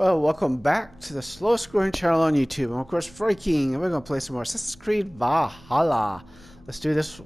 Well, welcome back to the slowest growing channel on YouTube. I'm of course Freaking, and we're gonna play some more Assassin's Creed Valhalla. Let's do this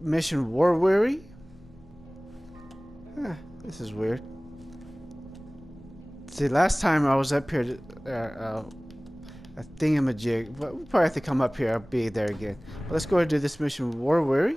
mission War Weary. Huh, this is weird. See, last time I was up here, uh, uh, I think I'm a thingamajig, but we probably have to come up here. I'll be there again. But let's go and do this mission War Weary.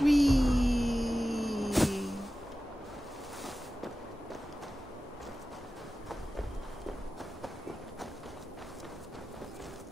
Whee!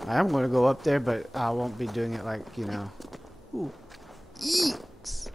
I am going to go up there, but I won't be doing it like, you know. Ooh. Eeks!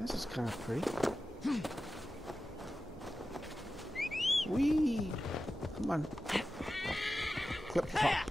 This is kind of pretty. Wee! Come on. Clip clop.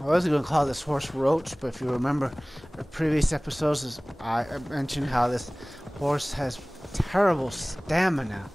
I was going to call this horse Roach, but if you remember the previous episodes, I mentioned how this horse has terrible stamina.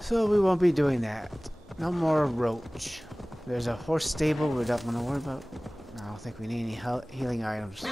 So we won't be doing that. No more roach. There's a horse stable we're not going to worry about. I don't think we need any healing items.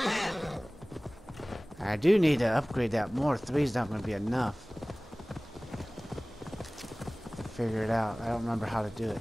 I do need to upgrade that more. Three's not going to be enough. Figure it out. I don't remember how to do it.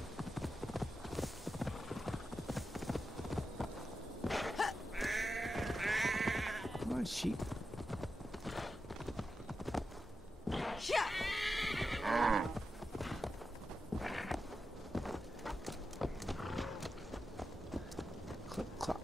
Come on, sheep. Clip clop.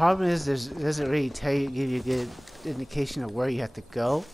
Problem is, there's, it doesn't really tell you, give you a good indication of where you have to go,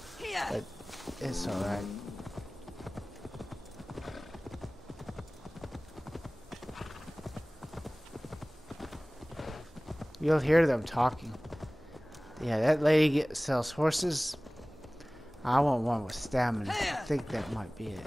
but it's alright. You'll hear them talking. Yeah, that lady sells horses. I want one with stamina. I think that might be it.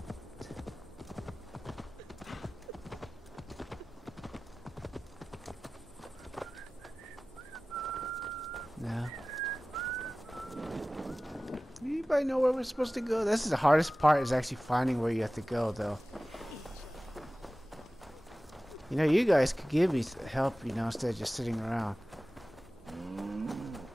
No. Anybody know where we're supposed to go? This is the hardest part is actually finding where you have to go though. You know, you guys could give me help, you know, instead of just sitting around.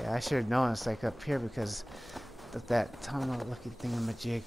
Yeah, I should have known it's like up here because of that tunnel looking thingamajig.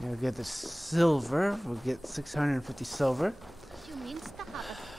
We'll get the silver. We'll get 650 silver.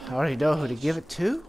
I already know who to give it to.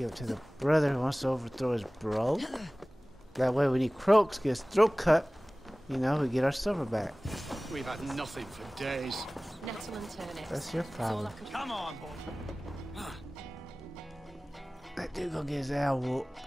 Give it to the brother who wants to overthrow his bro. That way when he croaks, get his throat cut, you know, we get our silver back. We've had nothing for days. Nettle and turnips. That's your That's all problem. Could Come on, boy. That dude gonna get his owl whooped.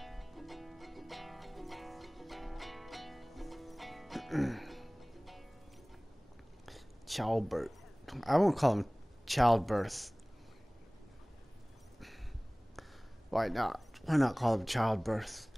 Childbirth. I won't call him childbirth. Why not? Why not call him childbirth?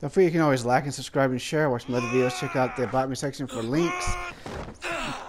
Don't forget you can always like and subscribe and share. Watch some other videos. Check out the About Me section for links.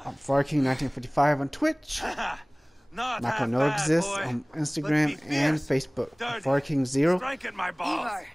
I'm FarKing1955 on Twitch. Not Michael No bad, exists boy. on Instagram and Facebook. dirty, Farking Zero. Strike at my balls. Ivarr, are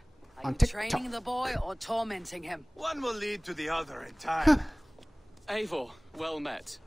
On TikTok. training the boy or tormenting him? One will lead to the other in time. Eivor, well met.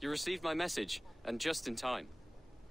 You received my message, and just in time.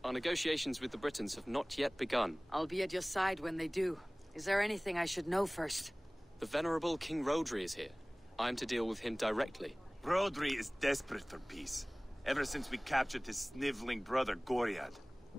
Our negotiations with the Britons have not yet begun. I'll be at your side when they do. Is there anything I should know first? The venerable King Rhodri is here. I'm to deal with him directly. Rhodri is desperate for peace. Ever since we captured his sniveling brother Gwriad.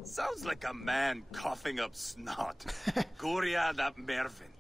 Sounds like a man coughing up snot. Gwriad ap Merfyn.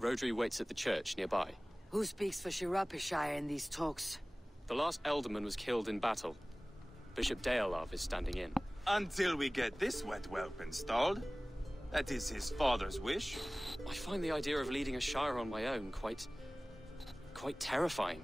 Rhodri waits at the church nearby. Who speaks for Shirapishire in these talks? The last Ealdorman was killed in battle. Bishop Deorlaf is standing in. Until we get this wet whelp installed. That is his father's wish. I find the idea of leading a shire on my own quite... quite terrifying.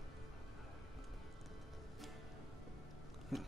Hmm.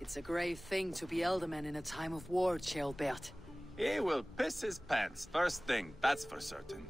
It's a grave thing to be Ealdorman in a time of war, Ceolbert. He will piss his pants first thing, that's for certain.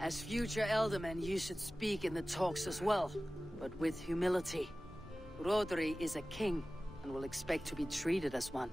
As future Ealdorman, you should speak in the talks as well, but with humility. Rhodri is a king, and will expect to be treated as one.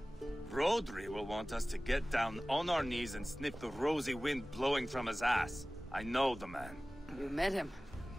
Rhodri will want us to get down on our knees and sniff the rosy wind blowing from his ass. I know the man. You met him.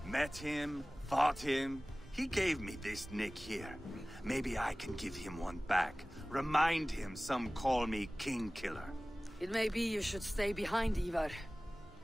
Met him, fought him. He gave me this nick here. Maybe I can give him one back. Remind him some call me King Killer. It may be you should stay behind, Ivarr.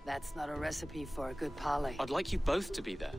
That's not a recipe for a good parley. I'd like you both to be there.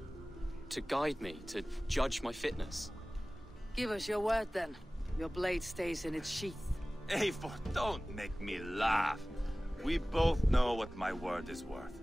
To guide me, to judge my fitness. Give us your word then. Your blade stays in its sheath. Eivor, don't make me laugh. We both know what my word is worth.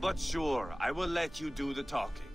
But sure, I will let you do the talking.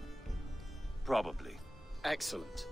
Probably. Excellent.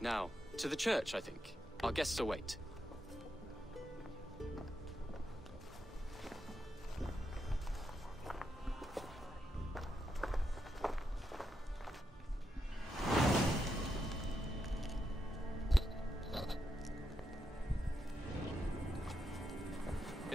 Now, to the church, I think. Our guests await.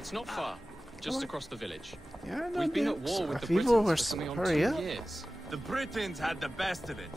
It's not far, just across the village. Yeah, no, We've been at war with the Britons for s- coming on two years. The Britons had the best of it.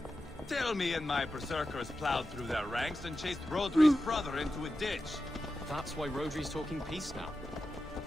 Tell me and my berserkers plowed through their ranks and chased Rhodri's brother into a ditch. That's why Rhodri's talking peace now.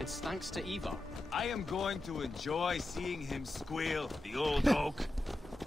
It's thanks to Ivarr. I am going to enjoy seeing him squeal, the old oak.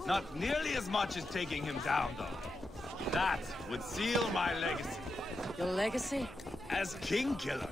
Not nearly as much as taking him down, though. That would seal my legacy Your legacy? as King Killer.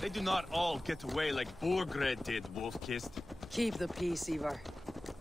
They do not all get away like Burgred did, Wolf-Kissed. Keep the peace, Ivarr.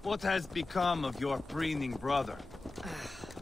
What has become of your preening brother? Ah,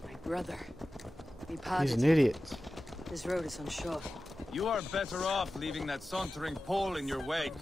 my brother. We He's an idiot. This road is unsure. You are better off leaving that sauntering pole in your wake.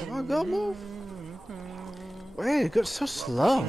Come on, go move. Wait, it got so slow.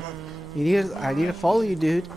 You need. I need to follow you, dude.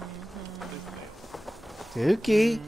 Dookie.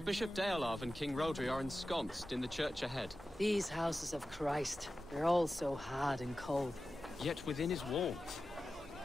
Our Bishop Deorlaf and King Rhodri are ensconced in the church ahead. These houses of Christ, they're all so hard and cold. Yet within his warmth,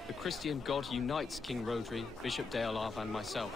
the Christian God unites King Rhodri, Bishop Deorlaf, and myself.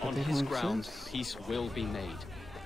On his ground, sense. peace will be made.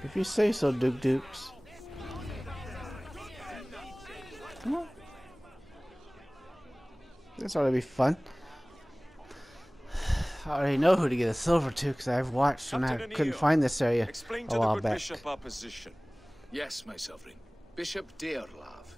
If you say so, Duke Dukes. Come on. This ought to be fun. I already know who to get a silver to because I've watched and I Captain couldn't find this area Explain a to the while good back. bishop our position. Yes, my sovereign. Bishop Deorlaf.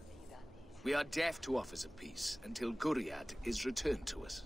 We are deaf to offers of peace until Gwriad is returned to us.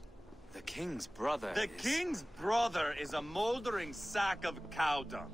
The king's brother The is... king's brother is a moldering sack of cow dung.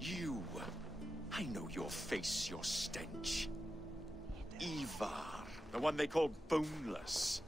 You. I know your face, your stench. Ivarr, the one they call Boneless.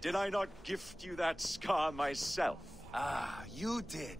Did I not gift you that scar myself? Ah, you did.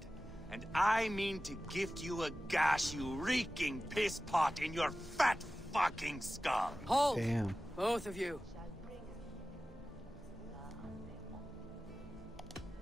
And I mean to gift you a gash, you reeking piss pot in your fat fucking skull. Hold! Damn. Both of you.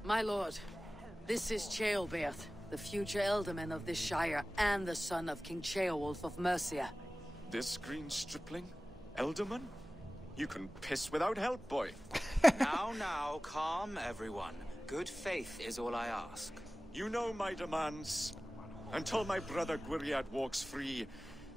My lord, this is Ceolbert, the future ealdorman of this shire and the son of King Ceolwulf of Mercia. This green stripling? Ealdorman? You can piss without help, boy. now, now, calm everyone. Good faith is all I ask. You know my demands. Until my brother Gwriad walks free,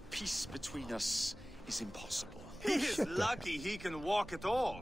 peace between us is impossible. He is lucky he can walk at all.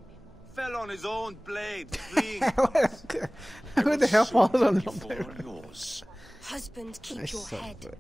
Fell on his own blade, fleeing. Who the hell falls on you the blade? yours. Husband, keep I your suck, head. but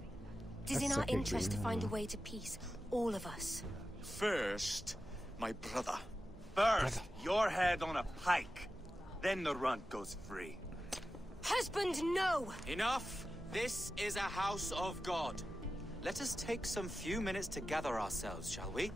It is I in our interest to find a way to peace, all of us. First, my brother. First, your head on a pike. Then the runt goes free. Husband, no! Enough! This is a house of God. Let us take some few minutes to gather ourselves, shall we?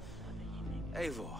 Eivor,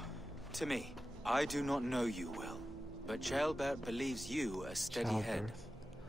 to me, I do not know you well, but Ceolbert believes you a steady head.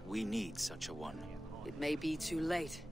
We need such a one. It may be too late.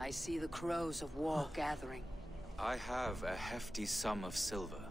I see the crows of war gathering. I have a hefty sum of silver.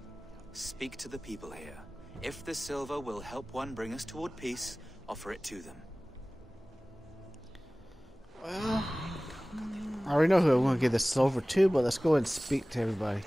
Speak to the people here. If the silver will help one bring us toward peace, offer it to them. Well, I already know who I'm going to give the silver to, but let's go and speak to everybody.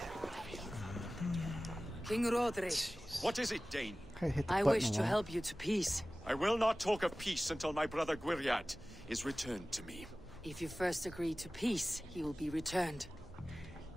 King Rhodri, What is it, Dane? I, hit the I wish to help you to peace. I will not talk of peace until my brother Gwriad is returned to me. If you first agree to peace, he will be returned.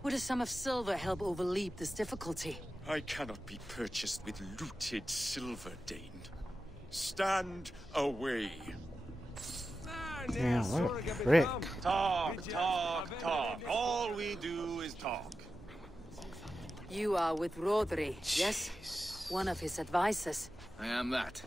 Would a sum of silver help overleap this difficulty? I cannot be purchased with looted silver, Dane. Stand away. Damn, what a prick. Talk, talk, talk. All we do is talk. You are with Rhodri, yes? one of his advisors. I am that.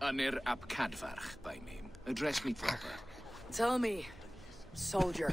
Anir ap Cadfarch by name. Address me proper. Tell me, soldier,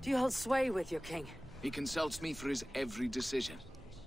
do you hold sway with your king? He consults me for his every decision.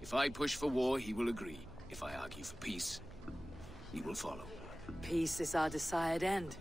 If I push for war, he will agree. If I argue for peace, he will follow. Peace is our desired end.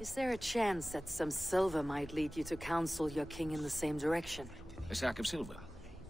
Is there a chance that some silver might lead you to counsel your king in the same direction? A sack of silver?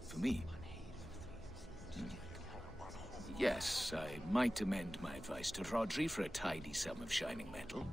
For me? Hmm. Yes, I might amend my advice to Rhodri for a tidy sum of shining metal.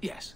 yes.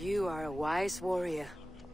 You are a wise warrior.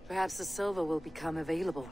Perhaps the silver will become available.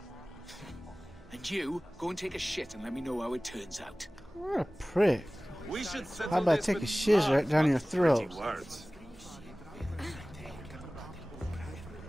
And you, go and take a shit and let me know how it turns out. What a prick. We should How about this take a shiz right down your throat? Words.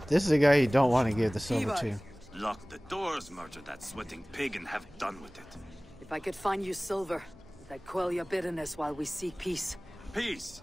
This is a guy you don't want to give the silver to. Lock the doors, murder that sweating pig, and have done with it. If I could find you silver, that'd quell your bitterness while we seek peace. Peace.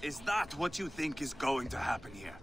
Is that what you think is going to happen here?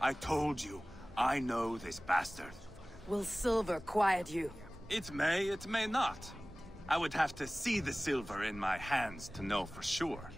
I told you, I know this bastard. Will silver quiet you? It may, it may not. I would have to see the silver in my hands to know for sure.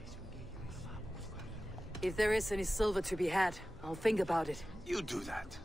If there is any silver to be had, I'll think about it. You do that.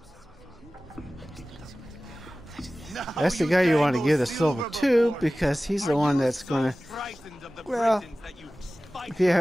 That's the guy you want to give the silver to because he's the one that's going to. Well, if you,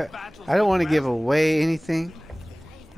I don't want to give away anything.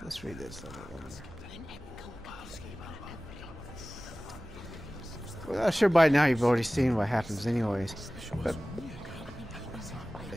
Let's read this. Well, I'm sure by now you've already seen what happens, anyways. But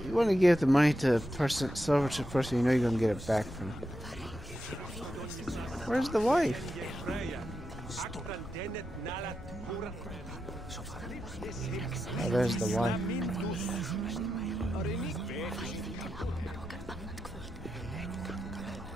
you want to give the money to person, silver to a person you know you're going to get it back from. Where's the wife? Oh, there's the wife.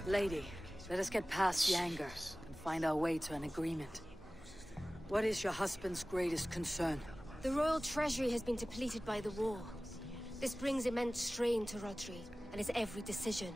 Lady, let us get past the anger and find our way to an agreement. What is your husband's greatest concern? The royal treasury has been depleted by the war. This brings immense strain to Rhodri and his every decision.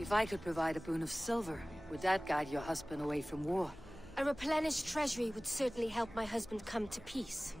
If I could provide a boon of silver, would that guide your husband away from war? A replenished treasury would certainly help my husband come to peace.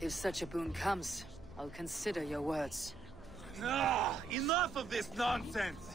If such a boon comes, I'll consider your words. Ah, enough of this nonsense!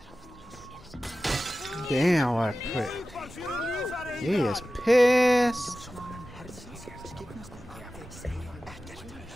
Damn, what a prick. He is pissed.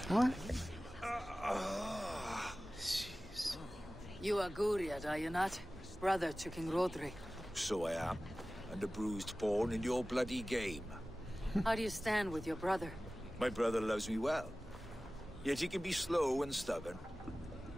What? Jeez. You are Gwriad, are you not? Brother to King Rhodri. So I am. And a bruised pawn in your bloody game. How do you stand with your brother? My brother loves me well. Yet he can be slow and stubborn.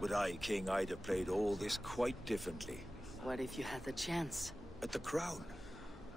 Were I king, I'd have played all this quite differently. What if you had the chance? At the crown,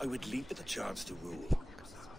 I would leap at the chance to rule.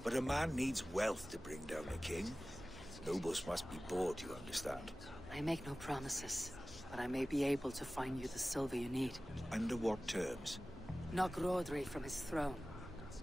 But a man needs wealth to bring down a king. Nobles must be bought, you understand. I make no promises, but I may be able to find you the silver you need. Under what terms? Knock Rhodri from his throne.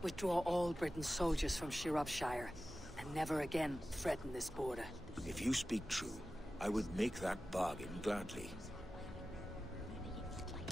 Withdraw all Britain's soldiers from Shropshire, and never again threaten this border. If you speak true, I would make that bargain gladly.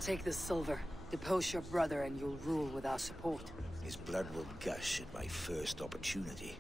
Take the silver, depose your brother, and you'll rule with our support. His blood will gush at my first opportunity.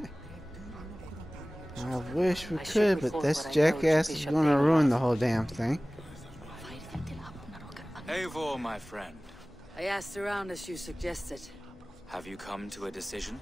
I wish we could, but this what I know to jackass is gonna ruin the whole damn thing. Eivor, my friend, I asked around as you suggested. have you come to a decision?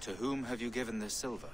To whom have you given this silver?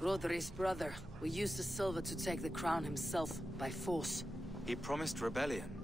Rhodri's brother We used the silver to take the crown himself by force. He promised rebellion.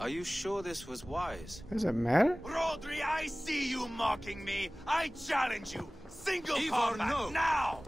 Are you sure this was wise? Does it matter? Rhodri, I see you mocking me! I challenge you! Single Ivarr, combat, no. now!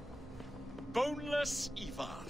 Boneless Ivarr.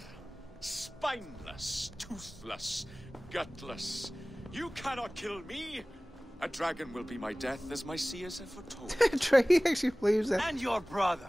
Spineless, toothless, gutless. You cannot kill me. A dragon will be my death, as my seers have foretold. Trey he actually believes that. And your brother.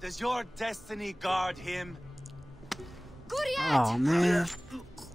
Does your destiny guard him? Oh man.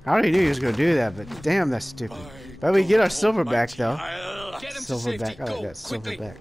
I already knew he was gonna do that, but damn, that's stupid. But we get our silver back though. I'll Get him to Silver back. Oh, I like that silver back.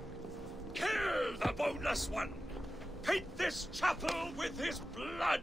kill the boneless one. Paint this chapel with his blood.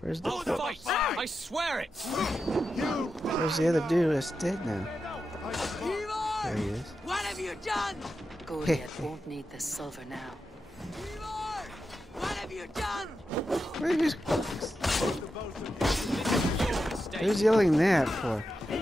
Where's the Oh, the fight! I swear it! Where's the other dude that's dead now? There he is. What have you done? Goliath won't need the silver now. What have you done? What are you Who's yelling that for? I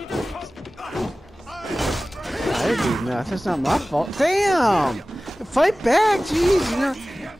didn't do nothing. It's not my fault. Damn! Fight back, jeez. You know,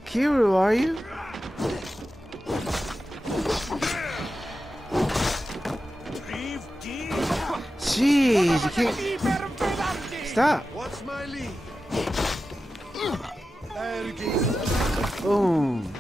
Kiryu, are you? Jeez, you can't. Stop. What's my lead? Boom.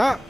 Stop.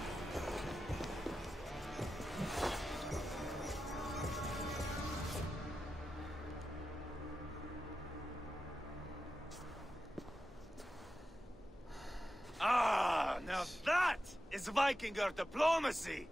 Ah, now that is Vikinger diplomacy!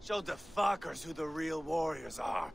Show the fuckers who the real warriors are.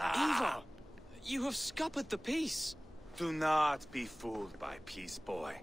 Eivor, you have scuppered the peace. Do not be fooled by peace, boy.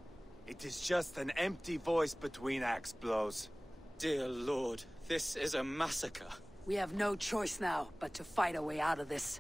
It is just an empty voice between axe blows. Dear Lord, this is a massacre. We have no choice now but to fight our way out of this.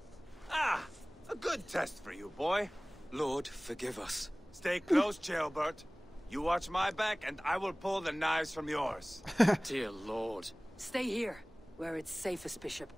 Ah, a good test for you, boy. Lord, forgive us. Stay close, Ceolbert. You watch my back, and I will pull the knives from yours. Dear Lord. Stay here, where it's safest, Bishop.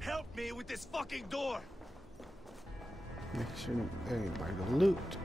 Help me with this fucking door! Make sure anybody to loot.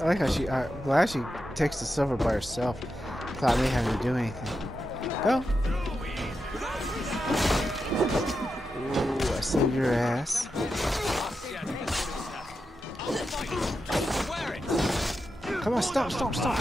I like how she. I'm glad she takes the silver by herself. Without me having to do anything. Go. Ooh, I saved your ass. Come on, stop, stop, stop.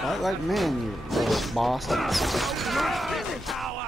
Fight like men, you bastard.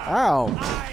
Ow!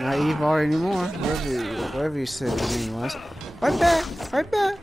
Not Evar anymore. Whatever you, whatever you said the name was. Fight back! Right back!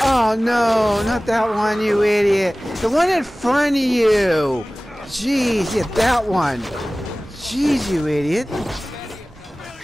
Oh no, not that one, you idiot. The one in front of you! Jeez, yeah, that one. Jeez, you idiot.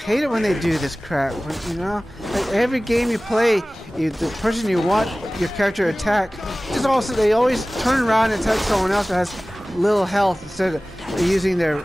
hate it when they do this crap. You know, like every game you play, you, the person you want your character attack, just also they always turn around and attack someone else that has little health instead of using their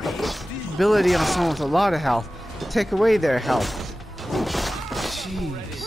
ability on someone with a lot of health to take away their health. Jeez.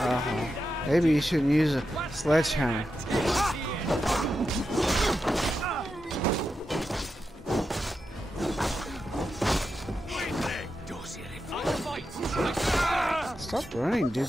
Uh-huh. Maybe you shouldn't use a sledgehammer. Stop running, dude.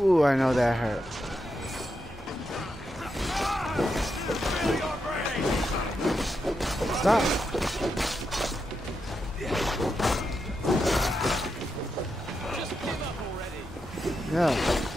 Ooh, I know that hurt. Stop. No.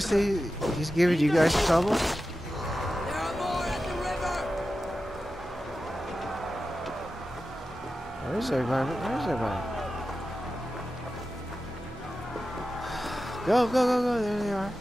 Seriously? He's giving you guys trouble? Where's everybody? Where's everybody? Go, go, go, go. There they are.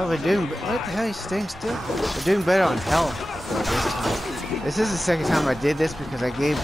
Oh, we're doing. What the hell? He's staying still. We're doing better on health this time. This is the second time I did this because I gave.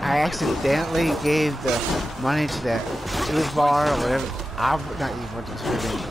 I accidentally gave the money to that Uvar or whatever. I've not Uvar, just really.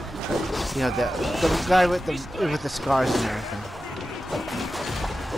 You know the the guy with the with the scars and everything.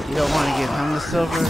You don't want to give him the silver.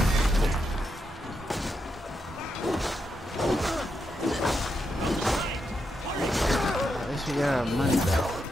At least we got our money back.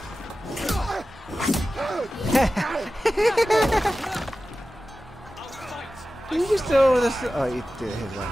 This? Oh, did one.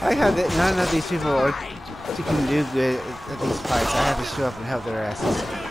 I have that none of these people are can do good at these fights. I have to show up and help their asses.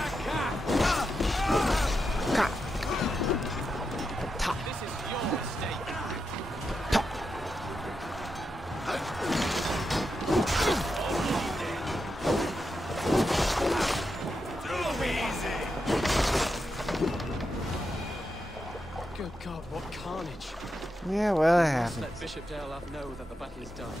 Know that the battle is done.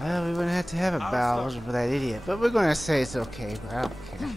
Well, we wouldn't have to have a battle for that idiot, but we're gonna say it's okay, but I don't care.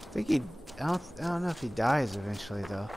I think he, I don't, I don't know if he dies eventually though.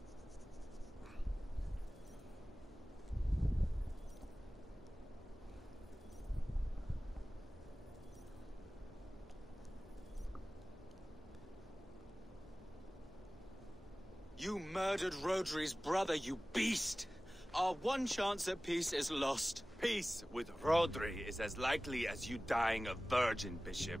You murdered Rhodri's brother, you beast! Our one chance at peace is lost. Peace with Rhodri is as likely as you dying a virgin, Bishop.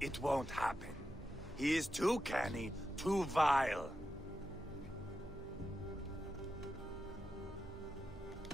It won't happen. He is too canny, too vile.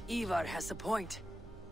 Ivarr has a point.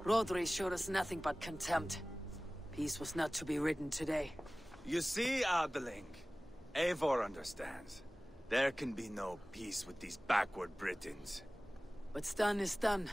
Rhodri showed us nothing but contempt. Peace was not to be written today. You see, Aetheling, Eivor understands. There can be no peace with these backward Britons. What's done is done.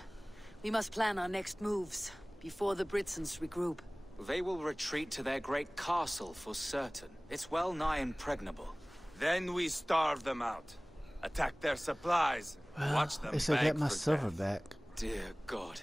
We must plan our next moves, before the Britons regroup. They will retreat to their great castle for certain. It's well nigh impregnable. Then we starve them out. Attack their supplies. Well, watch them at least I beg get my for silver death. back. Dear God.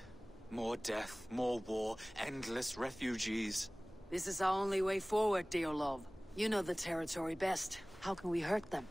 More death, more war, endless refugees. This is our only way forward, dear love. You know the territory best. How can we hurt them?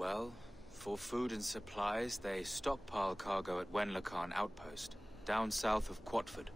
Well, for food and supplies, they stockpile cargo at Wenlacan Outpost, down south of Quatford.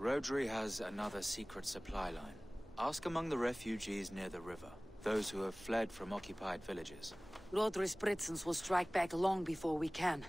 Rhodri has another secret supply line. Ask among the refugees near the river, those who have fled from occupied villages. Rhodri's Britons will strike back long before we can.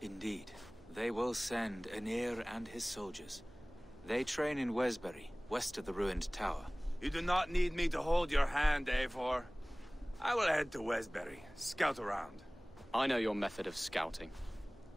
Indeed, they will send Anir and his soldiers. They train in Westbury, west of the ruined tower. You do not need me to hold your hand, Eivor. I will head to Westbury, scout around. I know your method of scouting.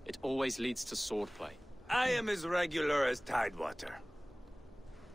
It always leads to swordplay. I am as regular as Tidewater.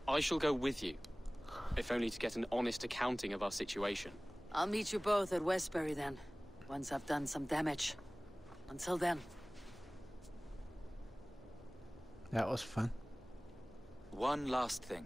I shall go with you, if only to get an honest accounting of our situation. I'll meet you both at Westbury then, once I've done some damage. Until then. That was fun. One last thing.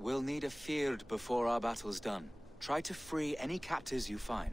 We'll need a field before our battle's done. Try to free any captives you find.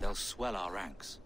They'll swell our ranks.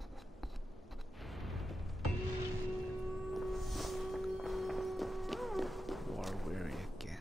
War weary again.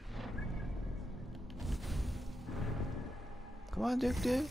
Come on, Duke Duke.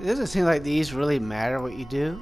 It doesn't seem like these really matter what you do.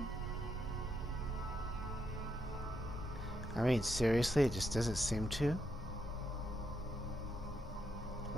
I mean, seriously, it just doesn't seem to.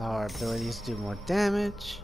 Our abilities do more damage.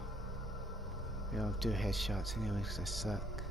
We don't do headshots anyway because they suck.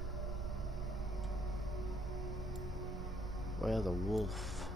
Wail the Wolf.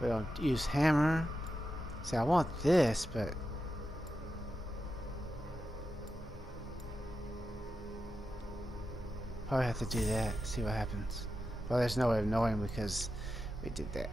We don't use hammer. See, I want this, but... Probably have to do that, see what happens. Well, there's no way of knowing because we did that.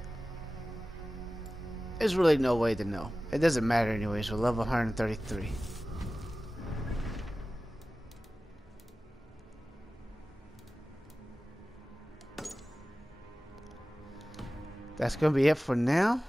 There's really no way to know. It doesn't matter anyways, we're level 133. That's gonna be it for now.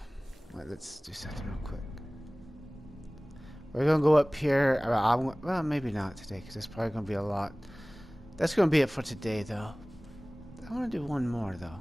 Let's do something real quick. We're gonna go up here. Uh, well maybe not today, because it's probably gonna be a lot. That's gonna be it for today, though. I want to do one more, though.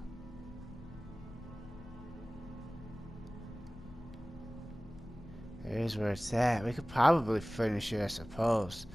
There's where it's at. We could probably finish it, I suppose.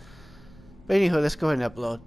But anywho, let's go ahead and upload.